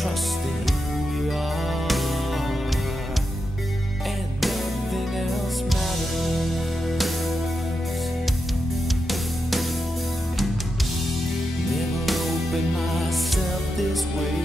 trust in who we are, and nothing else matters. Never opened myself this way.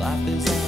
Life is.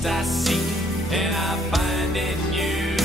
Trust I seek and I find in you.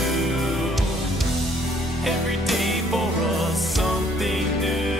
Every day for us something new.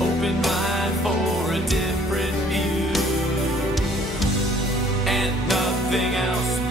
Open mind for a different view. And nothing else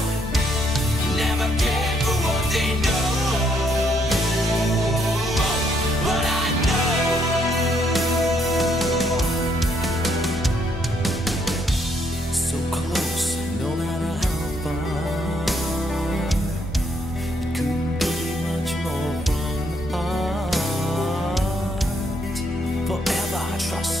I trust.